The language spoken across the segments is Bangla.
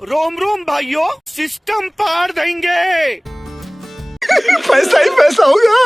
रोम रोम भाइयों सिस्टम पार देंगे पैसा ही पैसा होगा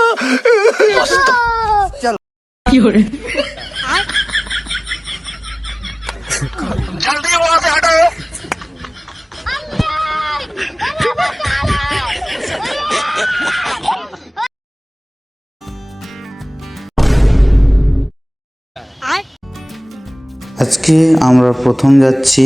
আজকে আমরা প্রথম যাচ্ছি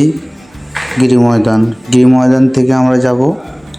গিরি ময়দান। গিরি ময়দান থেকে আমরা যাব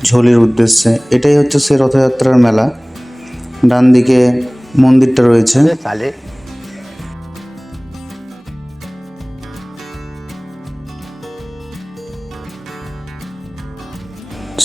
ঝোলির উদ্দেশ্যে। এটাই হচ্ছে সে রথযাত্রার মেলা। ডান দিকে মন্দিরটা রয়েছে।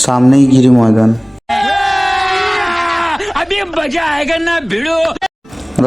সামনেই গিরি ময়দান।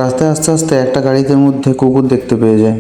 রাস্তায় আস্তে আস্তে একটা গাড়িতে মধ্যে কুকুর দেখতে পেয়ে যায়।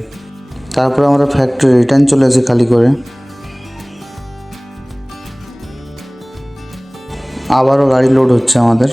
তারপর আমরা ফ্যাক্টরি রিটার্ন চলে আসি খালি করে। আবারও গাড়ি লোড হচ্ছে আমাদের।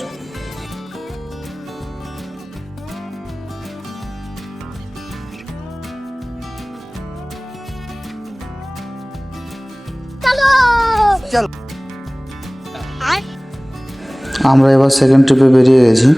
আমরা এবার সেকেন্ড ট্রিপে বেরিয়ে গেছি।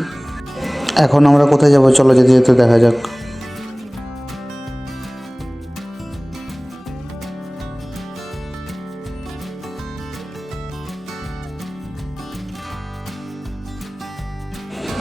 এখন আমরা কোথায় যাব? চলো যেতে যেতে দেখা যাক।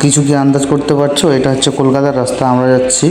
কিছু কি আন্দাজ করতে পারছ? এটা হচ্ছে কলকাতার রাস্তা, আমরা যাচ্ছি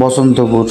বসন্তপুর।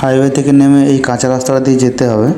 হাইওয়ে থেকে নেমে এই কাঁচা রাস্তাটা দিয়ে যেতে হবে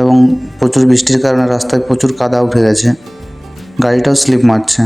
এবং প্রচুর বৃষ্টির কারণে রাস্তায় প্রচুর কাদা উঠে গেছে। গাড়িটাও স্লিপ মারছে।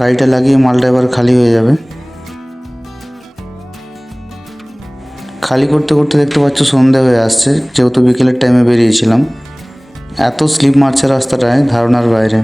গাড়িটা লাগিয়ে মালটা এবার খালি হয়ে যাবে। খালি করতে করতে দেখতে পাচ্ছ সন্ধে হয়ে আসছে, যেহেতু বিকেলের টাইমে বেরিয়েছিলাম। এত স্লিপ মারছে রাস্তাটায়, ধারণার বাইরে।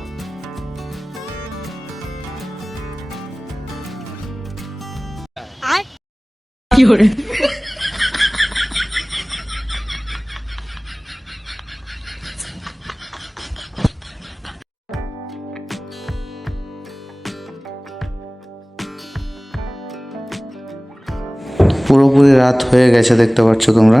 পুরোপুরি রাত হয়ে গেছে, দেখতে পাচ্ছ তোমরা।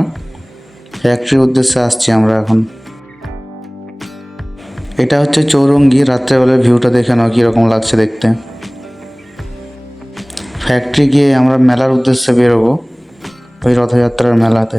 ফ্যাক্টরির উদ্দেশ্যে আসছি আমরা এখন। এটা হচ্ছে চৌরঙ্গি, রাত্রেবেলার ভিউটা দেখে নাও কীরকম লাগছে দেখতে। ফ্যাক্টরি গিয়ে আমরা মেলার উদ্দেশ্যে বেরোবো, ওই রথযাত্রার মেলাতে।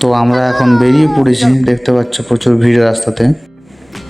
তো আমরা এখন বেরিয়ে পড়েছি, দেখতে পাচ্ছ প্রচুর ভিড় রাস্তাতে।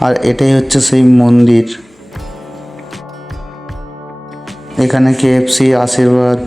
আর এটাই হচ্ছে সেই মন্দির। এখানে কেএফসি আশীর্বাদ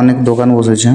অনেক দোকান বসেছে।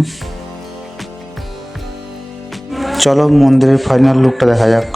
চলো মন্দিরের ফাইনাল লুকটা দেখা যাক।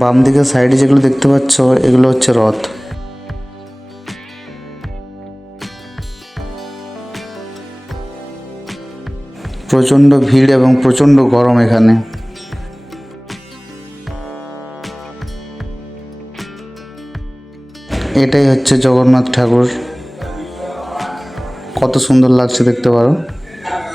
বাম দিকে সাইডে যেগুলো দেখতে পাচ্ছ এগুলো হচ্ছে রথ। প্রচণ্ড ভিড় এবং প্রচণ্ড গরম এখানে। এটাই হচ্ছে জগন্নাথ ঠাকুর। কত সুন্দর লাগছে দেখতে পারো।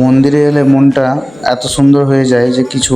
মন্দিরে এলে মনটা এত সুন্দর হয়ে যায় যে কিছু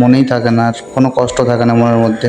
মনেই থাকে না, আর কোনো কষ্ট থাকে না মনের মধ্যে।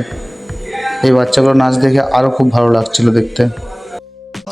এই বাচ্চাগুলো নাচ দেখে আরও খুব ভালো লাগছিল দেখতে।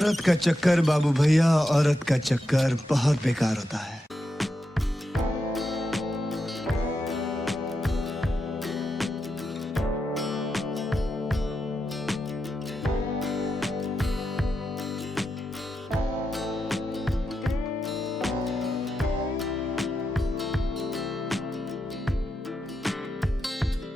औरत का चक्कर बाबू भैया औरत का चक्कर बहुत बेकार होता है।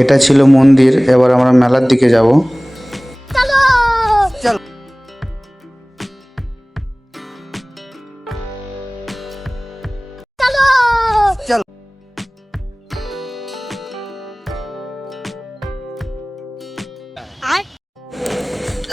এটা ছিল মন্দির এবার আমরা মেলার দিকে যাব।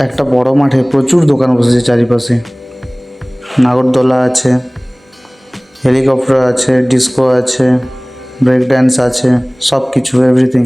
একটা বড় মাঠে প্রচুর দোকান বসেছে চারিপাশে। নাগরদোলা আছে হেলিকপ্টার আছে ডিস্কো আছে ব্রেক ড্যান্স আছে সব কিছু এভরিথিং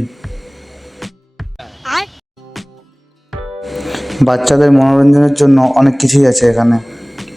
বাচ্চাদের মনোরঞ্জনের জন্য অনেক কিছুই আছে এখানে।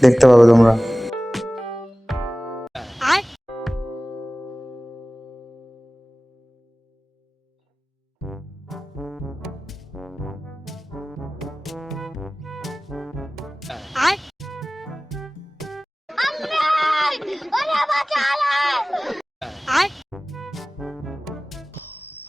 দেখতে পাবে তোমরা।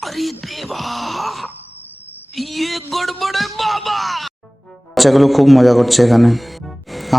ওরে বাঁচালে বাচ্চাগুলো খুব মজা করছে এখানে।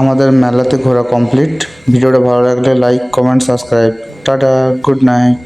আমাদের মেলাতে ঘোরা কমপ্লিট ভিডিওটা ভালো লাগলে like comment subscribe tata good night